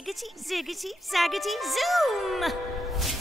ziggity, ziggity, zaggity, zoom!